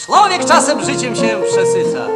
Sam życiem się przesyca,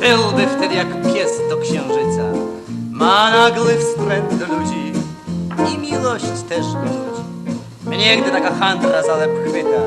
byłby wtedy jak pies do księżyca. Ma nagły wstręt do ludzi i miłość też go nudzi. Mnie gdy taka handra za chwyta,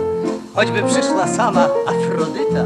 choćby przyszła sama Afrodyta.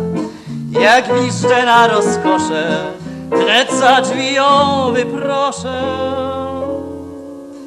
Jak wiszczę na rozkosze, za drzwi ją wyproszę.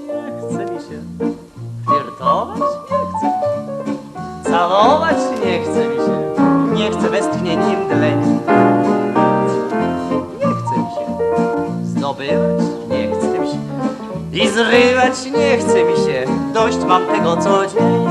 Nie chce mi się flirtować, nie chce mi się całować, nie chce westchnień mdleć. Nie chce mi się zdobywać, nie chce mi się i zrywać, nie chce mi się, dość mam tego co dzień.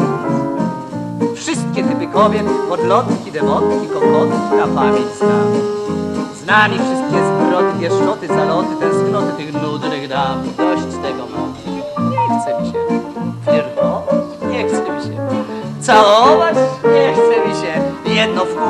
Wszystkie typy kobiet, podlotki, dewotki, kokotki na pamięć znam. Z nami wszystkie zwroty, pieszczoty, zaloty, tęsknoty tych nudnych dam. Dość tego mam. Nie chce mi się flirtować, nie chce mi się całować,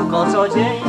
w kółko co dzień.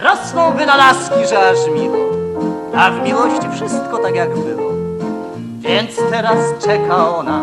Rosną wynalazki, że aż miło, a w miłości wszystko tak jak było. Więc teraz czeka ona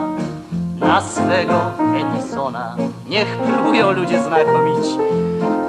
na swego Edisona. Niech próbują ludzie znakomici.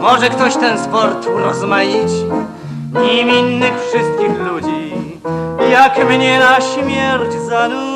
Może ktoś ten sport urozmaici. Nim innych wszystkich ludzi, jak mnie na śmierć zanudzi.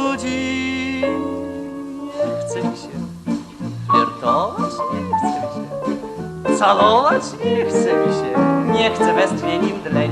Całować, nie chce mi się, nie chce westchnień i mdleń.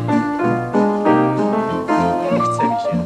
Nie chce mi się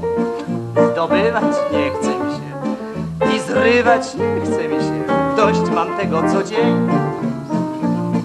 zdobywać, nie chce mi się i zrywać, nie chce mi się. Dość mam tego co dzień.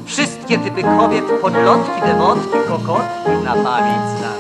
Wszystkie typy kobiet, podlotki, dewotki, kokotki na pamięć znam.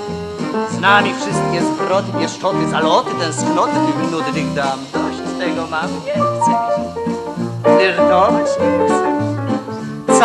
Z nami wszystkie zwroty, pieszczoty, zaloty, tęsknoty tych nudnych dam. Dość tego mam, nie chce mi się. Flirtować nie chce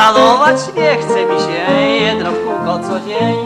Całować nie chce mi się. Jedno w kółko co dzień.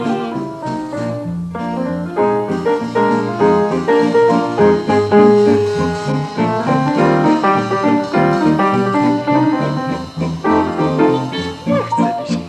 Nie chce mi się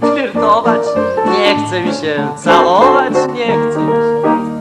flirtować, nie chce mi się całować, nie chce mi się.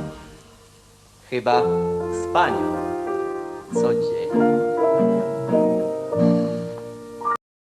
Chyba z panią co dzień.